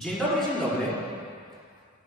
Dzień dobry, dzień dobry.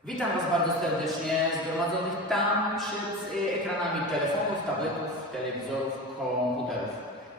Witam Was bardzo serdecznie zgromadzonych tam przed y, ekranami telefonów, tabletów, telewizorów, komputerów.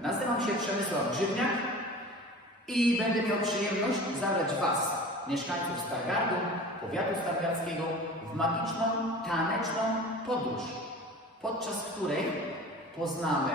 Nazywam się Przemysław Grzywniak i będę miał przyjemność zabrać Was, mieszkańców Stargardu, powiatu stargardzkiego, w magiczną, taneczną podróż, podczas której poznamy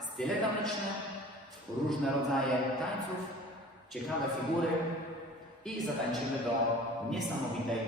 style taneczne, różne rodzaje tańców, ciekawe figury i zatańczymy do niesamowitej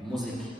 muzyki.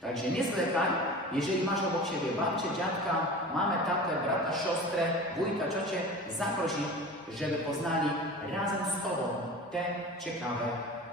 Także nie zwlekaj, jeżeli masz obok siebie babcię, dziadka, mamę, tatę, brata, siostrę, wujka, ciocię, zaproś ich, żeby poznali razem z Tobą te ciekawe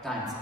tańce.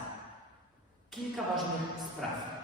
Kilka ważnych spraw.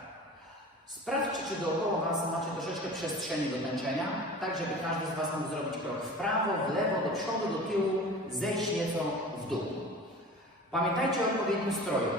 Sprawdźcie, czy dookoła Was macie troszeczkę przestrzeni do tańczenia, tak żeby każdy z Was mógł zrobić krok w prawo, w lewo, do przodu, do tyłu, zejść nieco w dół. Pamiętajcie o odpowiednim stroju,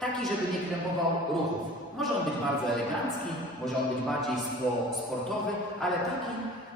taki, żeby nie krępował ruchów. Może on być bardzo elegancki, może on być bardziej spo- sportowy, ale taki,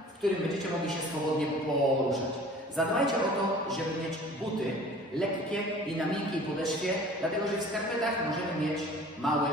w którym będziecie mogli się swobodnie poruszać. Zadbajcie o to, żeby mieć buty lekkie i na miękkiej podeszwie, dlatego że w skarpetach możemy mieć mały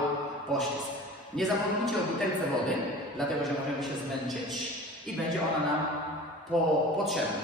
poślizg. Nie zapomnijcie o butelce wody, dlatego że możemy się zmęczyć i będzie ona nam po, potrzebna.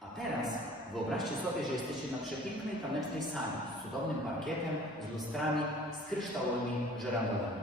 A teraz wyobraźcie sobie, że jesteście na przepięknej tanecznej sali z cudownym parkietem, z lustrami, z kryształowymi żerandolami.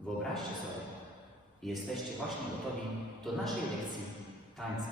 Wyobraźcie sobie, jesteście właśnie gotowi do naszej lekcji tańca.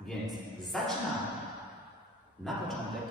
Więc zaczynamy. Na początek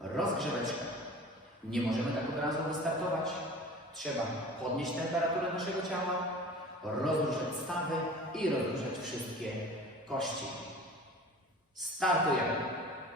rozgrzeweczka. Nie możemy tak od razu wystartować. Trzeba podnieść temperaturę naszego ciała, rozruszać stawy i rozruszać wszystkie kości. Startujemy.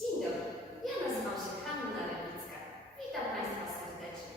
Dzień dobry, ja nazywam się Hanna Lewicka. Witam Państwa serdecznie.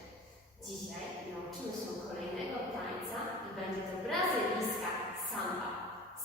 Dzisiaj nauczymy się kolejnego tańca i będzie to brazylijska samba.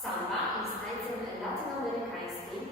Samba jest tańcem latynoamerykańskim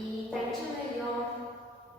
i tańczymy ją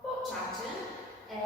po czaczy. E,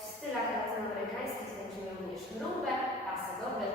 w stylach latynoamerykańskich tańczymy również rumbę, paso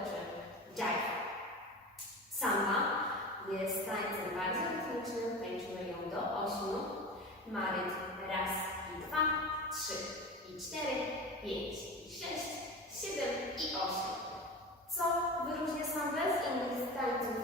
czy jive. Samba jest tańcem bardzo rytmicznym, tańczymy ją do ośmiu Maryt. Raz i dwa, trzy i cztery, pięć i sześć, siedem i osiem. Co wyróżnia sam bez innych tańców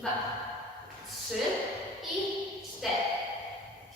dwa, trzy i cztery,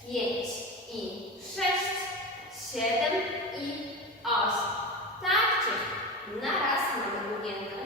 pięć i sześć, siedem i osiem. Tak, czyli na raz mamy wygięte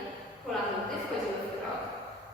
kolano, gdy wchodzimy w krok.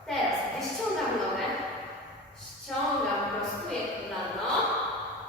Teraz wyciągam nogę, ściągam, prostuję kolano,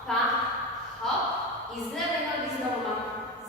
pa, hop. I z lewej nogi znowu mam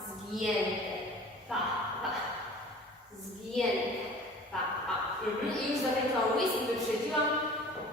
zgięte, pa, pa, zgięte.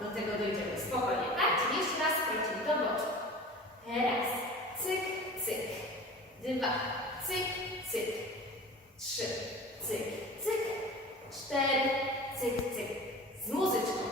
do tego dojdziemy. Spokojnie, A Czyli jeszcze raz kroczyk do boku. Raz, cyk, cyk. Dwa, cyk, cyk. Trzy, cyk, cyk. Cztery, cyk, cyk. Z muzyczką.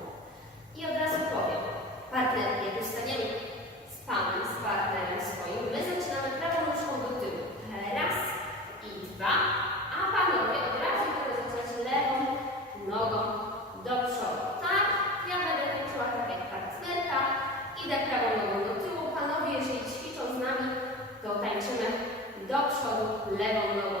przodu lewą nogą.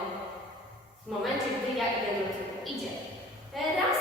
W momencie, gdy ja idę do tyłu. Idzie. Raz,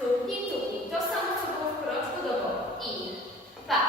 tupnij, tupnij. To samo, co było w kroczku do boku. I dwa,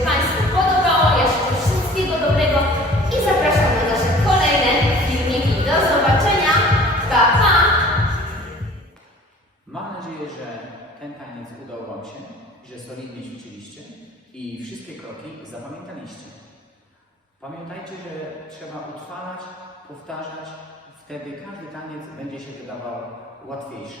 wtedy każdy taniec będzie się wydawał łatwiejszy.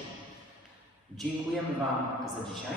Dziękujemy Wam za dzisiaj.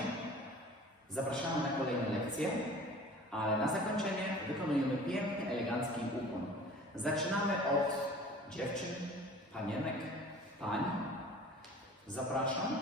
Zapraszamy na kolejne lekcje, ale na zakończenie wykonujemy piękny, elegancki ukłon. Zaczynamy od dziewczyn, panienek, pań. Zapraszam.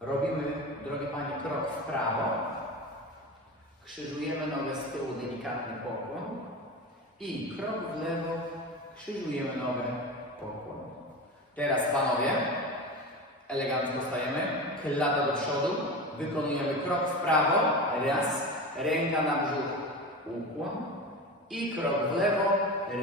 Robimy, drogie Panie, krok w prawo. Krzyżujemy nogę z tyłu, delikatny pokłon. I krok w lewo, krzyżujemy nogę, pokłon. Teraz Panowie, elegancko stajemy, klata do przodu, wykonujemy krok w prawo, raz, ręka na brzuch, ukłon. I krok w lewo,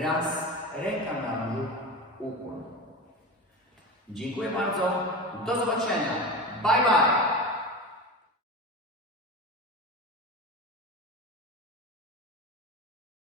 raz, ręka na brzuch, ukłon. Dziękuję bardzo. Do zobaczenia. Bye bye.